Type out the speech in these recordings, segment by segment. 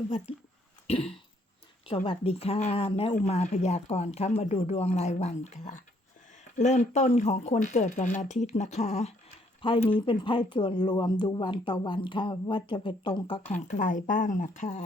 สวัสดีสวัสดีค่ะ แม่อุมาพยากรณ์ค่ะมาดูดวงรายวันค่ะ เริ่มต้นของคนเกิดวันอาทิตย์นะคะไพ่นี้เป็นไพ่ส่วนรวมดูวันต่อวันค่ะ ว่าจะไปตรงกับของใครบ้างนะคะ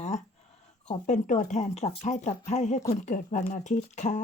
ขอเป็นตัวแทนสับไพ่สับไพ่ให้คนเกิดวันอาทิตย์ค่ะ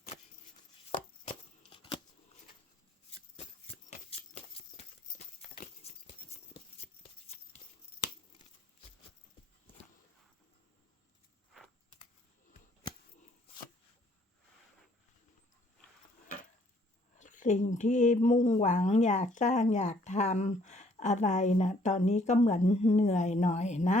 สิ่งที่มุ่งหวังอยากสร้างอยากทำอะไรนะตอนนี้ก็เหมือนเหนื่อยหน่อยนะ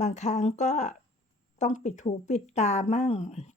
บางครั้งก็ต้องปิดหูปิดตามั่ง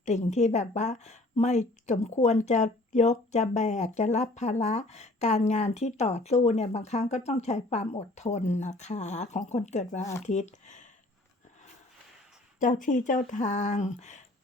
สิ่งที่แบบว่าไม่สมควรจะยกจะแบกจะรับภาระการงานที่ต่อสู้เนี่ยบางครั้งก็ต้องใช้ความอดทนนะคะของคนเกิดวันอาทิตย์ เจ้าที่เจ้าทาง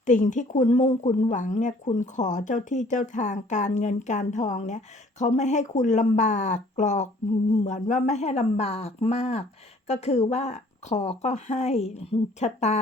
สิ่งที่คุณมุ่งคุณหวังเนี่ยคุณขอเจ้าที่เจ้าทางการเงินการทองเนี่ยเขาไม่ให้คุณลำบากกรอกเหมือนว่าไม่ให้ลำบากมาก ก็คือว่าขอก็ให้ชะตา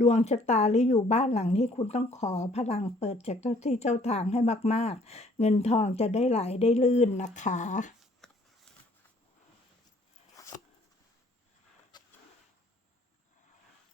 ดวงชะตาหรืออยู่บ้านหลังนี้คุณต้องขอพลังเปิดจากเจ้าที่เจ้าทางให้มาก ๆ เงินทองจะได้ไหลได้ลื่นนะคะ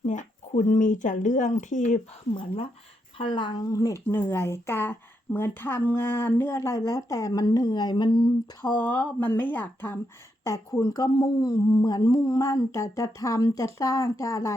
เนี่ย คุณมีแต่เรื่องที่เหมือนว่า พลังเหน็ดเหนื่อยกาเหมือนทำงานเนื้ออะไรแล้ว แต่มันเหนื่อยมันท้อมันไม่อยากทำแต่คุณก็มุ่งเหมือนมุ่งมั่นแต่จะทำจะสร้างจะอะไร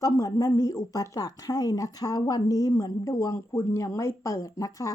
ก็เหมือนมันมีอุปสรรคให้นะคะ วันนี้เหมือนดวงคุณยังไม่เปิดนะคะ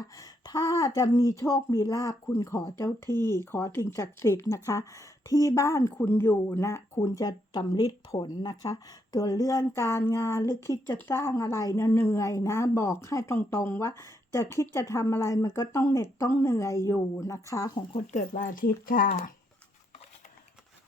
ถ้าจะมีโชคมีลาบคุณขอเจ้าที่ ขอสิ่งศักดิ์สิทธิ์นะคะ ที่บ้านคุณอยู่นะคุณจะสำลิดผลนะคะตัวเรื่องการงานหรือคิดจะสร้างอะไรนะเหนื่อยนะ บอกให้ตรงๆว่า จะคิดจะทำอะไรมันก็ต้องเหน็ดต้องเหนื่อยอยู่นะคะ ของคนเกิดวันอาทิตย์ค่ะ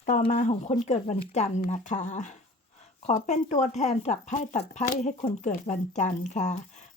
ต่อมาของคนเกิดวันจันทร์นะคะ ขอเป็นตัวแทนจับไพ่ตัดไพ่ให้คนเกิดวันจันทร์ค่ะ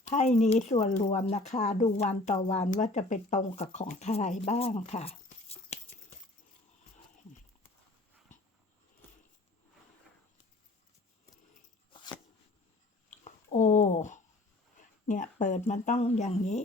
ไพ่นี้ส่วนรวมนะคะ ดูวันต่อวันว่าจะไปตรงกับของใครบ้างค่ะ โอ้เนี่ยเปิดมันต้องอย่างนี้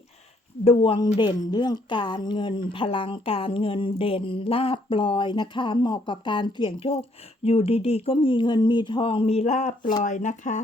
ดวงเด่นเรื่องการเงิน พลังการเงินเด่นลาบลอยนะคะ เหมาะกับการเสี่ยงโชค อยู่ดีๆ ก็มีเงินมีทองมีลาบลอยนะคะ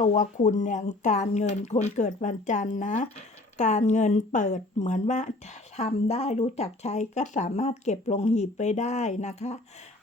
ตัวคุณเนี่ยการเงินคนเกิดวันจันทร์นะ การเงินเปิดเหมือนว่าทำได้รู้จักใช้ก็สามารถเก็บลงหีบไปได้นะคะ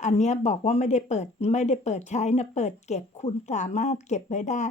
อันนี้บอกว่าไม่ได้เปิดไม่ได้เปิดใช้นะเปิดเก็บคุณสามารถเก็บไว้ได้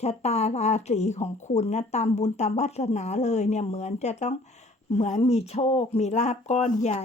ชะตาราศีของคุณนะตามบุญตามวาสนาเลยเนี่ยเหมือนจะต้องเหมือนมีโชค มีลาบก้อนใหญ่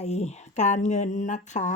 การเงินนะคะ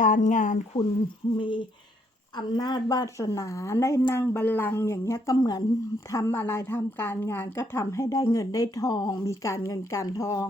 การงานคุณมี อำนาจวาสนาได้นั่งบัลลังก์อย่างเงี้ยก็เหมือนทำอะไรทำการงานก็ทำให้ได้เงินได้ทอง มีการเงินการทอง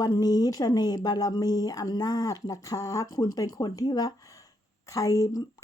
วันนี้เสน่ห์บารมีอำนาจนะคะ คุณเป็นคนที่ว่าใคร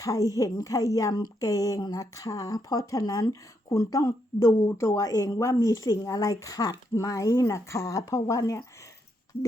ใครเห็นใครยำเกงนะคะ เพราะฉะนั้นคุณต้องดูตัวเองว่ามีสิ่งอะไรขัดไหมนะคะ เพราะว่าเนี่ย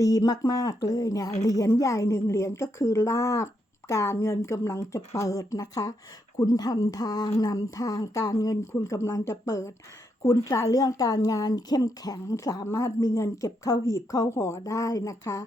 ดีมาก ๆ เลยเนี่ยเหรียญใหญ่หนึ่งเหรียญก็คือลาบ การเงินกำลังจะเปิดนะคะ คุณทำทางนำทางการเงินคุณกำลังจะเปิด คุณจะเรื่องการงานเข้มแข็งสามารถมีเงินเก็บเข้าหีบเข้าห่อได้นะคะ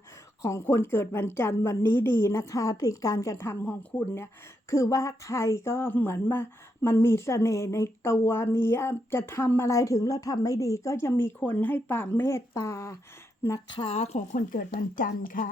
ของคนเกิดวันจันทร์วันนี้ดีนะคะที่การกระทำของคุณเนี่ยคือว่าใครก็เหมือนว่ามันมีเสน่ห์ในตัวมีจะทำอะไรถึงแล้วทำไม่ดีก็จะมีคนให้ความเมตตานะคะ ของคนเกิดวันจันทร์ค่ะ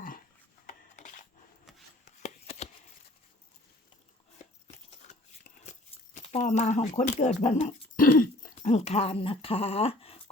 ต่อมาของคนเกิดวันอังคารนะคะ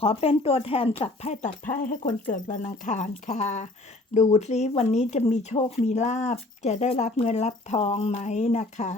ขอเป็นตัวแทนตัดไพ่ตัดไพ่ให้คนเกิดวันอังคารค่ะ ดูซิวันนี้จะมีโชคมีลาบ จะได้รับเงินรับทองไหมนะคะ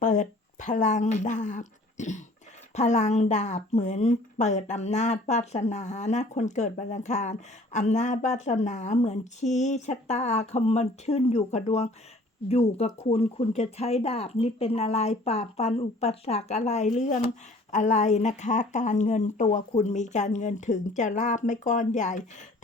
เปิดพลังดาบ พลังดาบเหมือนเปิดอำนาจวาสนานะคนเกิดวันอังคารอำนาจวาสนาเหมือนชี้ชะตาคำมันชื่นอยู่กับดวงอยู่กับคุณคุณจะใช้ดาบนี่เป็นอะไรฝ่าฟันอุปสรรคอะไรเรื่องอะไรนะคะ การเงินตัวคุณมีการเงินถึงจะลาบไม่ก้อนใหญ่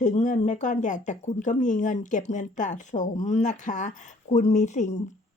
ถึงเงินไม่ก้อนใหญ่แต่คุณก็มีเงินเก็บเงินสะสมนะคะ คุณมีสิ่ง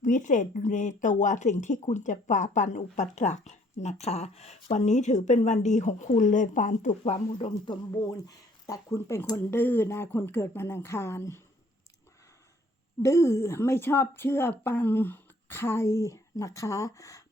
วิเศษอยู่ในตัวสิ่งที่คุณจะฝ่าฟันอุปสรรค นะคะ วันนี้ถือเป็นวันดีของคุณเลยความสุขความอุดมสมบูรณ์ แต่คุณเป็นคนดื้อนะคนเกิดวันอังคาร ดื้อไม่ชอบเชื่อฟังใครนะคะ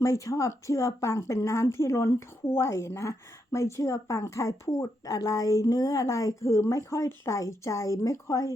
ไม่ชอบเชื่อฟังเป็นน้ำที่ล้นถ้วยนะ ไม่เชื่อฟังใครพูดอะไร เนื้ออะไรคือไม่ค่อยใส่ใจ ไม่ค่อย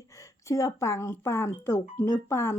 เชื่อฟังความสุขหรือความ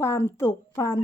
ความสุขความ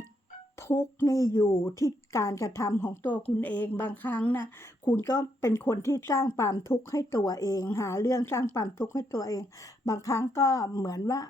ทุกนี่อยู่ที่การกระทำของตัวคุณเองบางครั้งนะคุณก็เป็นคนที่สร้างความทุกข์ให้ตัวเอง หาเรื่องสร้างความทุกข์ให้ตัวเอง บางครั้งก็เหมือนว่า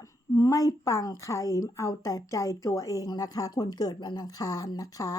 ไม่ฟังใครเอาแต่ใจตัวเองนะคะ คนเกิดวันอังคารนะคะ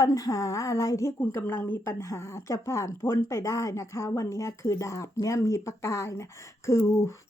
ปัญหาอะไรที่คุณกำลังมีปัญหาจะผ่านพ้นไปได้นะคะ วันนี้คือดาบเนี่ยมีประกายนะคือ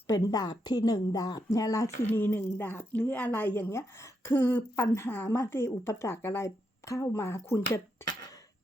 เป็นดาบที่หนึ่งดาบเนี่ยราชินีหนึ่งดาบหรืออะไรอย่างเงี้ย คือปัญหามาสิอุปสรรคอะไรเข้ามาคุณจะ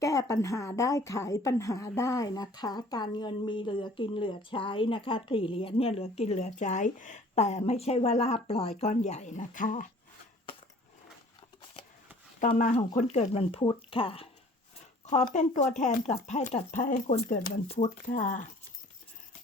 แก้ปัญหาได้ไขปัญหาได้นะคะ การเงินมีเหลือกินเหลือใช้นะคะสี่เหรียญเนี่ยเหลือกินเหลือใช้ แต่ไม่ใช่ว่าลาบปล่อยก้อนใหญ่นะคะ ต่อมาของคนเกิดวันพุธค่ะ ขอเป็นตัวแทนจับไพ่ตัดไพ่คนเกิดวันพุธค่ะ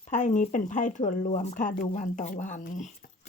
ไพ่นี้เป็นไพ่ส่วนรวมค่ะ ดูวันต่อวัน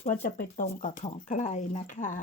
ว่าจะไปตรงกับของใครนะคะ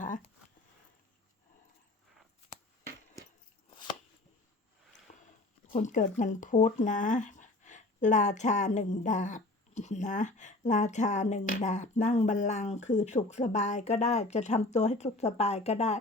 คนเกิดวันพุธนะ ราชาหนึ่งดาบนะราชาหนึ่งดาบนั่งบัลลังก์คือสุขสบายก็ได้ จะทำตัวให้สุขสบายก็ได้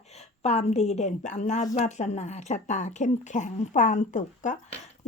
ความดีเด่นอำนาจวาสนาชะตาเข้มแข็งความสุขก็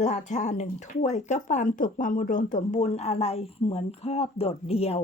ราชาหนึ่งถ้วยก็ความสุขความอุดมสมบูรณ์อะไรเหมือนครอบโดดเดี่ยว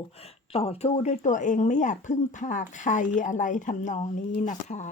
ต่อสู้ด้วยตัวเองไม่อยากพึ่งพาใครอะไรทำนองนี้นะคะ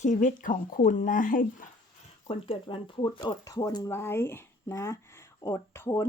ชีวิตของคุณนะให้คนเกิดวันพุธอดทนไว้นะ อดทน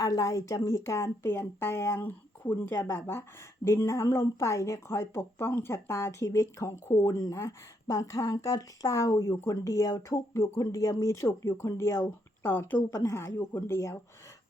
อะไรจะมีการเปลี่ยนแปลง คุณจะแบบว่า ดินน้ำลมไฟเนี่ยคอยปกป้องชะตาชีวิตของคุณนะ บางครั้งก็เศร้าอยู่คนเดียว ทุกข์อยู่คนเดียวมีสุขอยู่คนเดียว ต่อสู้ปัญหาอยู่คนเดียว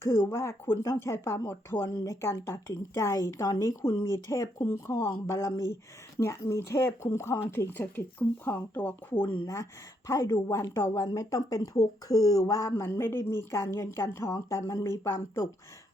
คือว่าคุณต้องใช้ความอดทนในการตัดสินใจ ตอนนี้คุณมีเทพคุ้มครองบารมี เนี่ยมีเทพคุ้มครองสิ่งศักดิ์สิทธิ์คุ้มครองตัวคุณนะไพ่ดูวันต่อวันไม่ต้องเป็นทุกข์คือว่ามันไม่ได้มีการเงินการทอง แต่มันมีความสุข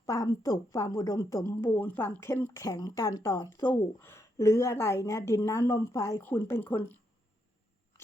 ความสุขความอุดมสมบูรณ์ ความเข้มแข็งการต่อสู้ หรืออะไรเนี่ยดินน้ำลมไฟคุณเป็นคน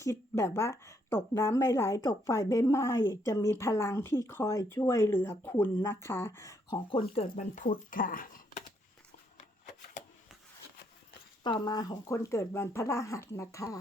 คิดแบบว่า ตกน้ำไม่ไหลตกไฟไม่ไหม้จะมีพลังที่คอยช่วยเหลือคุณนะคะ ของคนเกิดวันพุธค่ะ ต่อมาของคนเกิดวันพระรหัสนะคะ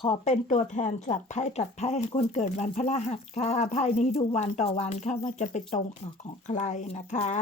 ขอเป็นตัวแทนจับไพ่จับไพ่ให้คนเกิดวันพระรหัสค่ะไพ่นี้ดูวันต่อวันค่ะว่าจะไปตรงกับของใครนะคะ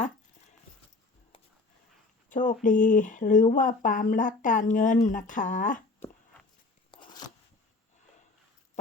โชคดีหรือว่าความรักการเงินนะคะ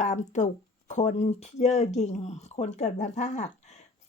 ความสุข คนเย่อหยิ่ง คนเกิดวันพฤหัส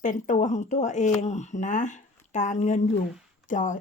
เป็นตัวของตัวเองนะ การเงินอยู่จอย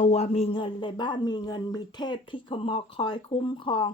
ตัวมีเงินเลยบ้านมีเงินมีเทพที่ขมอคอยคุ้มครอง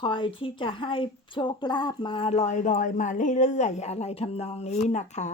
คอยที่จะให้โชคลาภมาลอยลอยมาเรื่อยๆอะไรทำนองนี้นะคะ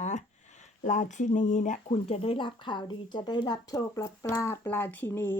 ราชินีเนี่ยคุณจะได้รับข่าวดีจะได้รับโชครับลาภราชินี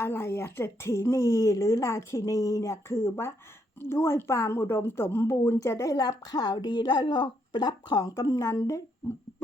อะไรอะเศรษฐีนีหรือราชินีเนี่ยคือว่า ด้วยความอุดมสมบูรณ์จะได้รับข่าวดีและรับของกำนันได้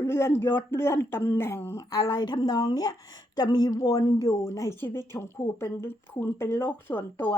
เลื่อนยศเลื่อนตำแหน่งอะไรทำนองเนี้ยจะมีวนอยู่ในชีวิตของครูเป็นคุณเป็นโลกส่วนตัว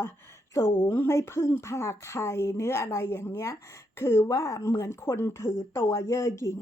สูงไม่พึ่งพาใครเนื้ออะไรอย่างเงี้ย คือว่าเหมือนคนถือตัวเย่อหยิ่ง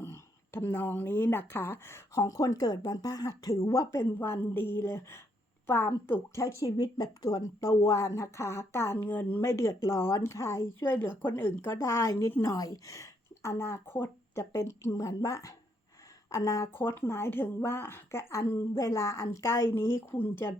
ทำนองนี้นะคะ ของคนเกิดวันพฤหัสถือว่าเป็นวันดีเลย ความสุขใช้ชีวิตแบบส่วนตัวนะคะ การเงินไม่เดือดร้อนใคร ช่วยเหลือคนอื่นก็ได้นิดหน่อย อนาคตจะเป็นเหมือนว่า อนาคตหมายถึงว่าอันเวลาอันใกล้นี้คุณจะ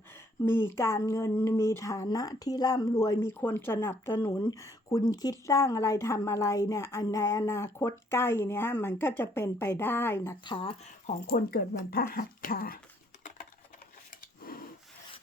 มีการเงินมีฐานะที่ร่ำรวยมีคนสนับสนุน คุณคิดสร้างอะไรทำอะไรเนี่ยในอนาคตใกล้เนี่ยมันก็จะเป็นไปได้นะคะ ของคนเกิดวันพฤหัสค่ะ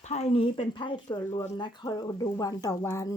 ไพ่นี้เป็นไพ่ส่วนรวมนะเขาดูวันต่อวัน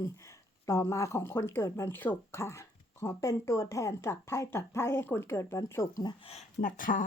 ต่อมาของคนเกิดวันศุกร์ค่ะ ขอเป็นตัวแทนจับไพ่ตัดไพ่ให้คนเกิดวันศุกร์นะนะคะ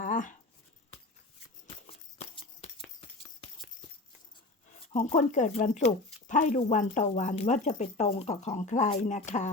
ของคนเกิดวันศุกร์ไพ่ดูวันต่อวันว่าจะไปตรงกับของใครนะคะ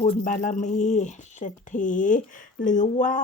บุญบารมีเศรษฐี หรือว่า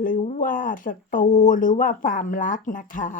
หรือว่าศัตรูหรือว่าความรักนะคะ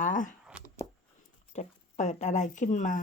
ปิดอะไรขึ้นมา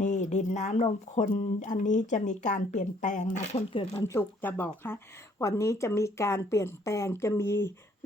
นี่ดินน้ำลมคนอันนี้จะมีการเปลี่ยนแปลงนะคนเกิดวันศุกร์จะบอกฮะวันนี้จะมีการเปลี่ยนแปลงจะมี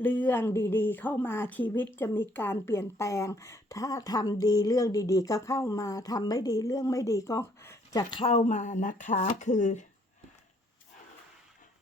เรื่องดีๆ เข้ามาชีวิตจะมีการเปลี่ยนแปลง ถ้าทำดีเรื่องดีๆ ก็เข้ามาทำไม่ดีเรื่องไม่ดีก็จะเข้ามานะคะคือ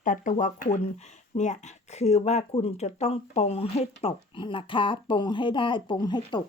แต่ตัวคุณเนี่ยคือว่าคุณจะต้องปรงให้ตกนะคะปรงให้ได้ปรงให้ตก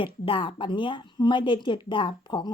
เจ็ดดาบอันเนี้ยไม่ได้เจ็ดดาบของ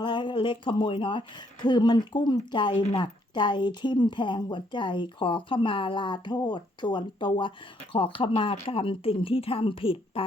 เล็กขโมยน้อย คือมันกุ้มใจหนัก ใจทิ่มแทงหัวใจ ขอขมาลาโทษ ส่วนตัว ขอขมากรรมสิ่งที่ทำผิดไป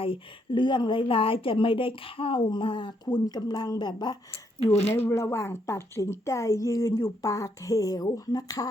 เรื่องร้ายๆจะไม่ได้เข้ามา คุณกำลังแบบว่า อยู่ในระหว่างตัดสินใจยืนอยู่ปากเหวนะคะ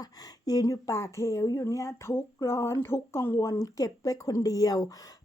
ยืนอยู่ปากเหวอยู่เนี่ยทุกข์ร้อนทุกข์กังวล เก็บไว้คนเดียว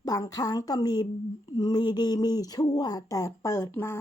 บางครั้งก็มีมีดีมีชั่ว แต่เปิดมา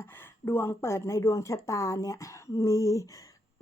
ดวงเปิดในดวงชะตาเนี่ยมี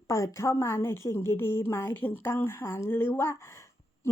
เปิดเข้ามาในสิ่งดีๆ หมายถึงกังหันหรือว่า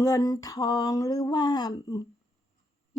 เงินทองหรือว่า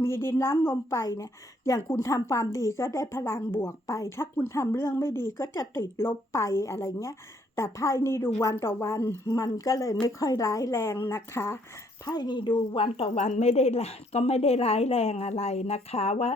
มีดินน้ำลมไปเนี่ย อย่างคุณทำความดีก็ได้พลังบวกไป ถ้าคุณทำเรื่องไม่ดีก็จะติดลบไปอะไรเงี้ย แต่ไพ่นี้ดูวันต่อวัน มันก็เลยไม่ค่อยร้ายแรงนะคะไพ่นี้ดูวันต่อวันไม่ได้ละก็ไม่ได้ร้ายแรงอะไรนะคะ ว่า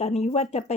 ตอนนี้ว่าจะไป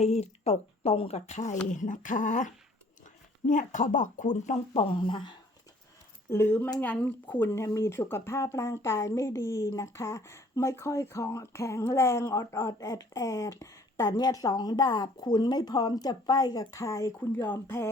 ตกตรงกับใครนะคะ เนี่ยเขาบอกคุณต้องปรงนะ หรือไม่งั้นคุณมีสุขภาพร่างกายไม่ดีนะคะ ไม่ค่อยของแข็งแรงอดอดแอดแอดแต่เนี่ยสองดาบคุณไม่พร้อมจะไปกับใคร คุณยอมแพ้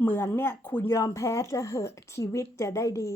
เหมือนเนี่ยคุณยอมแพ้จะเหอะชีวิตจะได้ดี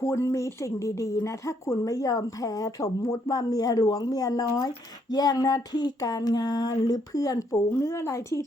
คุณมีสิ่งดีๆ นะ ถ้าคุณไม่ยอมแพ้สมมุติว่าเมียหลวงเมียน้อย แย่งหน้าที่การงานหรือเพื่อนฝูงเนื้ออะไรที่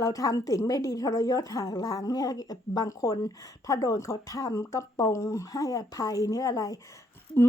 เราทำสิ่งไม่ดีทรยศห่างหลังเนี่ยบางคนถ้าโดนเขาทำก็ปรงให้อภัยเนี่ยอะไร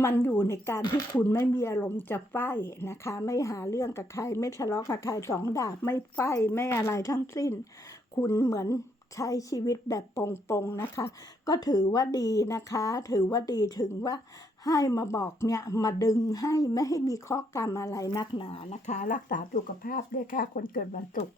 มันอยู่ในการที่คุณไม่มีอารมณ์จะไฟนะคะ ไม่หาเรื่องกับใคร ไม่ทะเลาะกับใครสองดาบไม่ไฟไม่อะไรทั้งสิ้น คุณเหมือนใช้ชีวิตแบบปรงๆนะคะ ก็ถือว่าดีนะคะ ถือว่าดีถึงว่าให้มาบอกเนี่ยมาดึงให้ไม่ให้มีข้อกรรมอะไรนักหนานะคะ รักษาสุขภาพด้วยค่ะคนเกิดวันศุกร์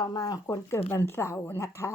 ต่อมาคนเกิดวันเสาร์นะคะ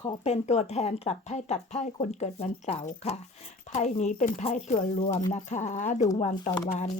ขอเป็นตัวแทนจับไพ่ตัดไพ่คนเกิดวันเสาร์ค่ะ ไพ่นี้เป็นไพ่ส่วนรวมนะคะ ดูวันต่อวัน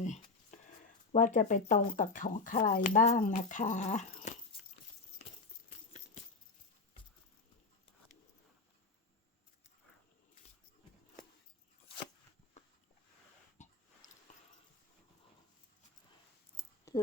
ว่าจะไปตรงกับของใครบ้างนะคะ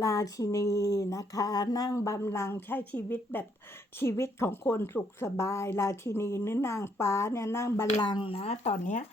ราชินีนะคะ นั่งบำลังใช้ชีวิตแบบชีวิตของคนสุขสบาย ราชินีหรือนางฟ้าเนี่ยนั่งบำลังนะ ตอนเนี้ย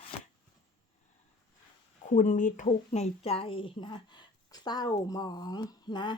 คุณมีทุกข์ในใจนะ เศร้าหมองนะ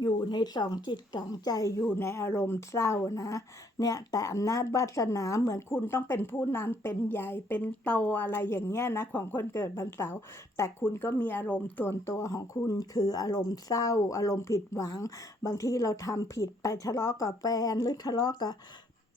อยู่ในสองจิตสองใจอยู่ในอารมณ์เศร้านะเนี่ยแต่อำนาจวาสนาเหมือนคุณต้องเป็นผู้นำเป็นใหญ่เป็นโตอะไรอย่างเงี้ยนะของคนเกิดวันเสาร์แต่คุณก็มีอารมณ์ส่วนตัวของคุณคืออารมณ์เศร้า อารมณ์ผิดหวัง บางทีเราทำผิดไปทะเลาะกับแฟนหรือทะเลาะกับ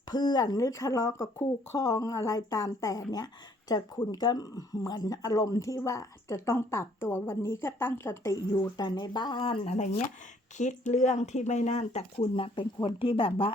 เพื่อนหรือทะเลาะกับคู่ครองอะไรตามแต่เนี่ย จะคุณก็เหมือนอารมณ์ที่ว่าจะต้องปรับตัววันนี้ก็ตั้งสติอยู่แต่ในบ้านอะไรเงี้ย คิดเรื่องที่ไม่นั่นแต่คุณนะเป็นคนที่แบบว่า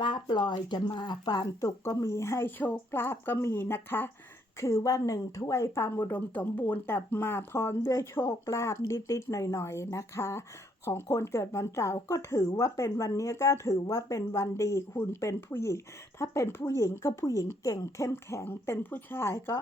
ลาบลอยจะมาความสุขก็มีให้โชคลาบก็มีนะคะ คือว่าหนึ่งถ้วยความอุดมสมบูรณ์แต่มาพร้อมด้วยโชคลาภนิดๆหน่อยๆนะคะ ของคนเกิดวันเสาร์ก็ถือว่าเป็นวันนี้ก็ถือว่าเป็นวันดีคุณเป็นผู้หญิง ถ้าเป็นผู้หญิงก็ผู้หญิงเก่งเข้มแข็ง เป็นผู้ชายก็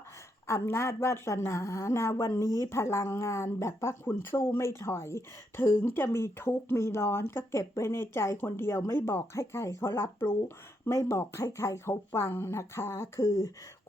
อำนาจวาสนานะวันนี้พลังงานแบบว่าคุณสู้ไม่ถอย ถึงจะมีทุกข์มีร้อนก็เก็บไว้ในใจคนเดียว ไม่บอกให้ใครเขารับรู้ ไม่บอกให้ใครเขาฟังนะคะ คือ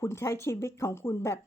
คุณใช้ชีวิตของคุณแบบ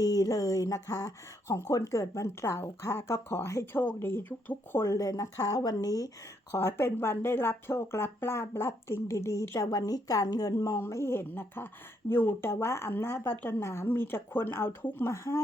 ดีๆ เลยนะคะ ของคนเกิดวันเสาร์ค่ะ ก็ขอให้โชคดีทุกๆ คนเลยนะคะ วันนี้ขอให้เป็นวันได้รับโชครับลาบรับสิ่งดีๆ แต่วันนี้การเงินมองไม่เห็นนะคะ อยู่แต่ว่าอำนาจวัฒนามีแต่คนเอาทุกมาให้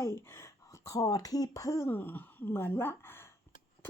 ขอที่พึ่งเหมือนว่า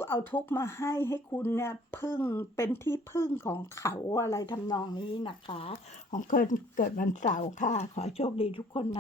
เอาทุกมาให้ให้คุณเนี่ยพึ่งเป็นที่พึ่งของเขาอะไรทำนองนี้นะคะ ของเกิดเกิดวันเสาร์ค่ะ ขอโชคดีทุกคนนะ